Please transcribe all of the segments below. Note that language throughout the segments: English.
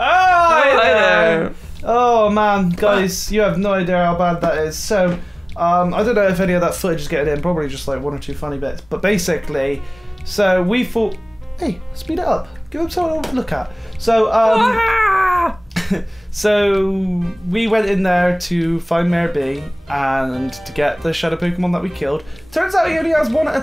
Oh, hi Hi there. Oh man, guys, you have no idea how bad that is. So, um, I don't know if any of that footage is getting in. Probably just like one or two funny bits. But basically, so we thought, hey, speed it up. Give him something to look at. So, um, Ah! so we went in there to find Miror B. and to get the shadow Pokemon that we killed. Turns out he only has one at a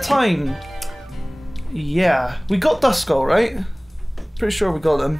time. Yeah, we got Duskull, right? Pretty sure we got him.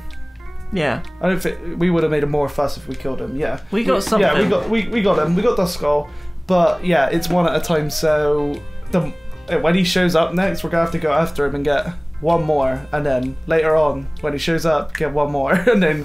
Yeah. I don't think we would have made a more fuss if we killed him. Yeah, We got something. Yeah, we got we, we got him. We got the skull, but yeah, it's one at a time. So the eh, when he shows up next, we're gonna have to go after him and get one more, and then later on when he shows up, get one more, and then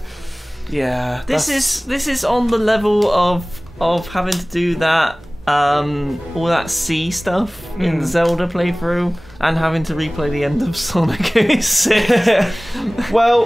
yeah. This that's- is this is on the level of of having to do that um all that C stuff in Mm. the Zelda playthrough and having to replay the end of Sonic 06. well,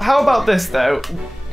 how about this though?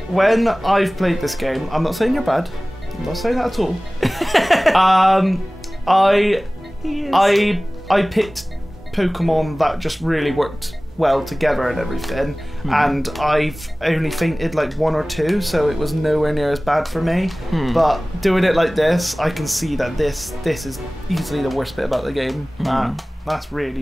When I've played this game, I'm not saying you're bad. I'm not saying that at all. um, I I I picked Pokemon that just really worked well together and everything, hmm. and I've only fainted like one or two, so it was nowhere near as bad for me. Hmm. But doing it like this, I can see that this this is easily the worst bit about the game. Hmm. That- that's really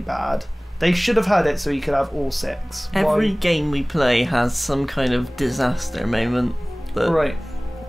bad. They should have had it so you could have all six. Why- Every game we play has some kind of disaster moment that, right,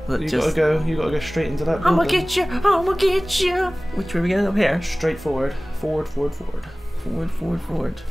that you just gotta go. You gotta go straight into that. I'm gonna get you, I'm gonna get you. Which way are we going up here? straight forward, forward, forward, forward, Forward, forward, forward.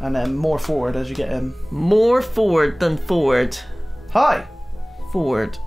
And then more forward as you get in. More forward than forward. Hi, Forward.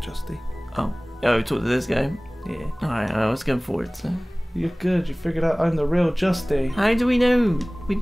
Justy. Oh, oh, we talked to this guy. Yeah. Alright, I was going forward. So. You're good. You figured out I'm the real Justy. How do we know? We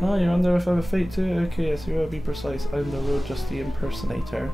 Oh, you're under a feather fate too? Okay, yes, you gotta be precise. I'm the real Justy impersonator.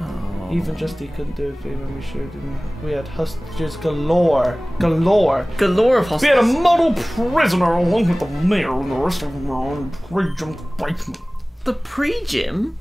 Oh. Even Justy couldn't do a thing when we showed him. We had hostages galore. Galore. galore of hostages. We had a model prisoner along with the mayor and the rest of them are on region basement. The pre-gym.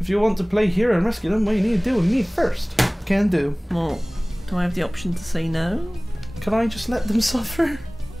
If you want to play here and rescue them, what you need to do with me first. Can do. Well, do I have the option to say no? Can I just let them suffer?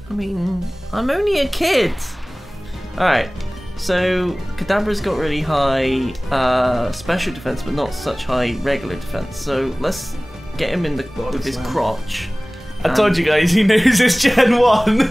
I mean, I'm only a kid. Alright, so Kadabra's got really high uh, special defense, but not such high regular defense. So let's get him in the God, with his man. crotch. I told you guys he knows his Gen 1.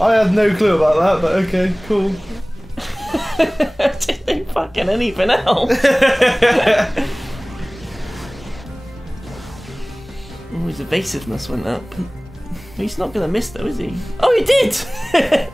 I had no clue about that, but okay, cool. Didn't fucking anything else. oh, his evasiveness went up. He's not gonna miss though, is he? Oh, he did!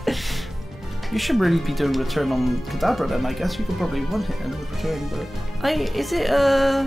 You should really be doing return on Kadabra then. I guess you could probably one hit him with return, but I is it uh?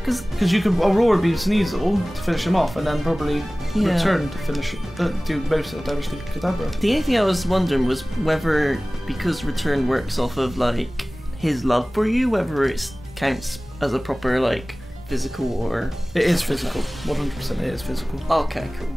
Because because you could Aurora beam Sneasel to finish him off, and then probably Yeah. return to finish uh, do most of the damage to Kadabra. the only thing I was wondering was whether because return works off of like his love for you, whether it counts as a proper like physical or It is physical. 100% it is physical. Okay, cool.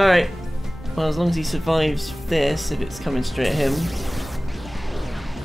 Alright. Well, as long as he survives this, if it's coming straight at him.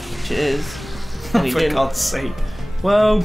Which it is. For didn't. God's sake. Well,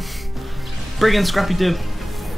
bring in Scrappy Doo.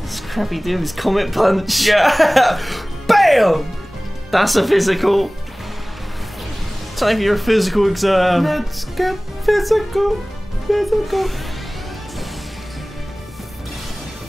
Scrappy Doo, his Comet Punch. Yeah! BAM! That's a physical. Time for your physical exam. Let's get physical. Physical.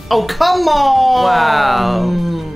Oh, come on! Wow.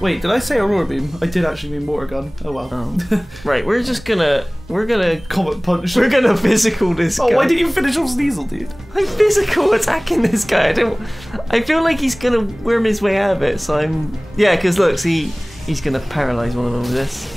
Wait, did I say Aurora Beam? I did actually mean Water Gun. Oh well. Oh. right, we're just gonna. We're gonna. Comet Punch. We're gonna physical this oh, guy. why didn't you finish off Sneasel, dude? I'm physical attacking this guy. I don't. I feel like he's gonna worm his way out of it. So I'm. Yeah, because look, see, he's gonna paralyze one of them with this.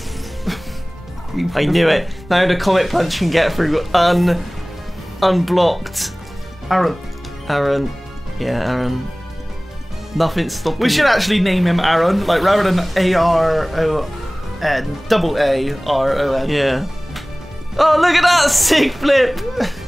I knew it. Now the comet punch can get through un, unblocked. Aaron. Aaron, yeah, Aaron. Nothing's stopping. We should actually name him Aaron, like rather than A R O N, double A R O N. Yeah. Oh, look at that sick flip!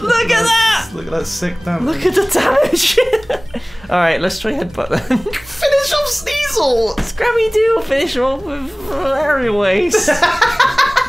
Look at that! Look at that sick damage. Look at the damage! Alright, let's try headbutt then. Finish off Sneasel! Scrappy Doo finish him off with waste.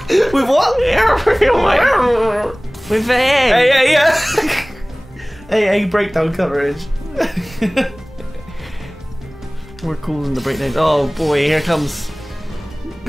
With what? waste. With. Hey, hey, yeah. hey, hey, breakdown coverage. We're calling the breakdown. Oh boy, here comes.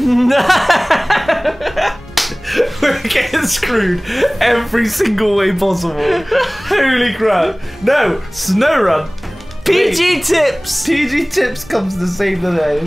We're getting screwed every single way possible. Holy crap. No, Snorunt. PG tips. PG Tips comes to save the day.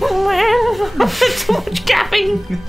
Too much caffeine.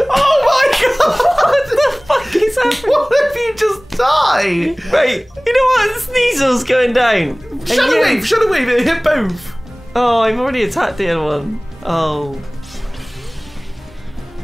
Oh my god! What the fuck is happening? What if you just die? Wait, you know what? Sneasel's going down. Shadow you- Wave, Shadow Wave, it hit both. Oh, I've already attacked the other one. Oh.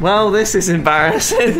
Well, this is embarrassing.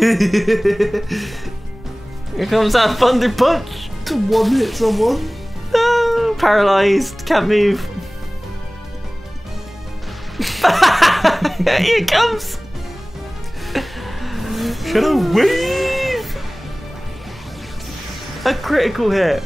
Here comes that thunder punch. to one hit someone. Oh, paralyzed, can't move. Here it comes. Shadow Wave! A critical hit.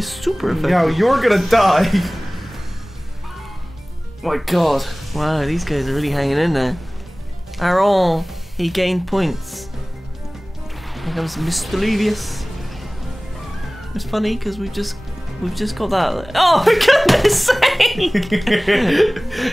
It's super effective. Yo, you're gonna die. My god. Wow, these guys are really hanging in there. Aaron, he gained points. Here comes Mr. Levius. It's funny because we've just we've just got that. Oh for goodness sake!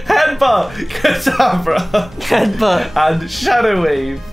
Headbutt, Kadabra, Headbutt, and Shadow Wave.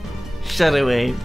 Shadow Wave.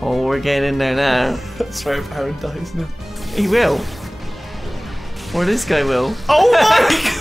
Oh, we're getting in there now. That's swear if Aaron dies now. He will. Or this guy will. Oh my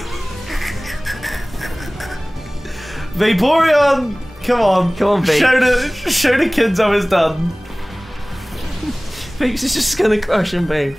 Vaporeon! Come on. Come on, Vape. Show the, show the kids how it's done. Fakes is just gonna crush him, babe.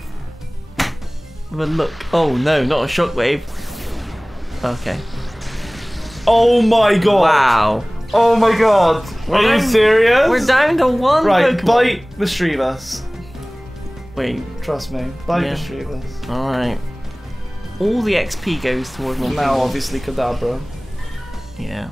But look. Oh no, not a shockwave. Okay. Oh my god. Wow. Oh my god. Are you serious? We're down to one Right, Pokemon. bite Mischievous. Wait, Trust me. Bite Yeah. Mischievous. alright. All the XP goes towards one Now, obviously, Kadabra. Yeah.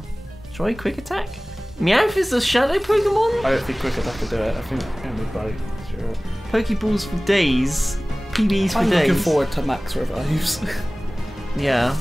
Try quick attack? Meowth is a shadow Pokemon? I don't think Quick Attack could do it. I think only Bite. Sure. Pokeballs for days. PBs for I'm days. looking forward to Max Revives. Yeah.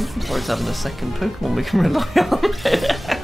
Looking forward to having a second Pokemon we can rely on.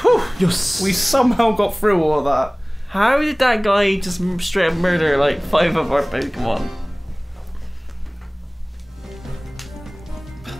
Whew, yes. We somehow got through all of that. How did that guy just straight up murder like five of our Pokemon?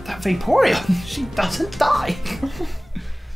That Vaporeon, she doesn't die.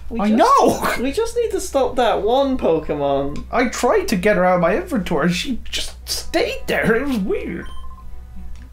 We I just- know. We just need to stop that one Pokemon. I tried to get her out of my inventory. She just stayed there. It was weird.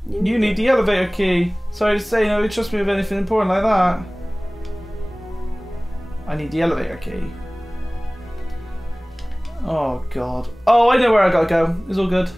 You need the elevator key. Sorry to say, no, trust me with anything important like that. I need the elevator key. Oh god. Oh, I know where I gotta go. It's all good.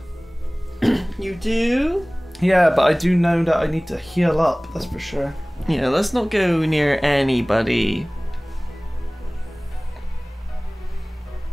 You do? Yeah, but I do know that I need to heal up. That's for sure. Yeah, let's not go near anybody.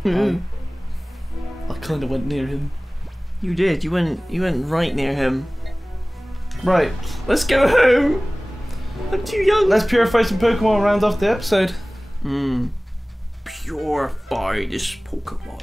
Um, I kind of went near him. You did. You went. You went right near him. Right. Let's go home. I'm too young. Let's purify some Pokemon round off the episode. Hmm. Purify this Pokemon.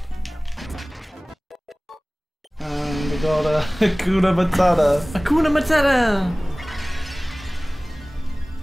And we got a Hakuna Matata. Akuna Matata.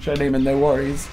Should I name it No Worries?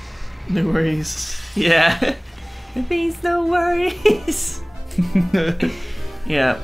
No worries. Yeah. it means no worries. yeah.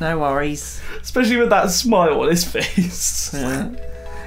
No worries. Especially with that smile on his face. Yeah.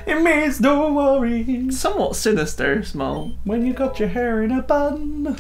It means no worries Somewhat sinister smile. when you got your hair in a bun.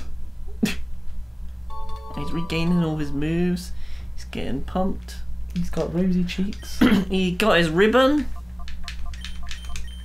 He's regaining all his moves. He's getting pumped. He's got rosy cheeks. he got his ribbon.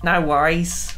No worries.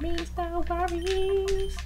Means no worries.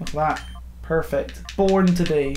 Look at that. Perfect. Born today.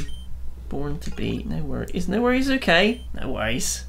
Born to be. No worries. No worries. Okay. No worries.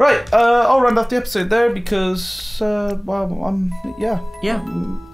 Right, uh, I'll round off the episode there because, uh, well, um, yeah. Yeah.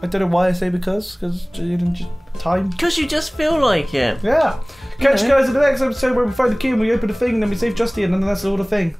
I don't know why I say because, because you didn't just time. Because you just feel like it. Yeah. Catch you Yeah. guys in the next episode where we find the key and we open the thing and then we save Justy and then that's all the thing.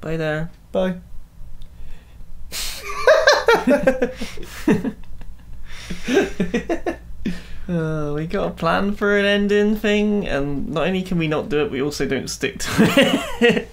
Bye there. Bye. Uh, we got a plan for an ending thing, and not only can we not do it, we also don't stick to it.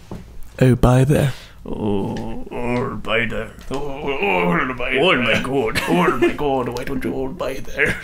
Oh, bye there. oh, oh, bye there. Oh, oh, oh, bye Oh my god. Oh my god, why don't you all bye there?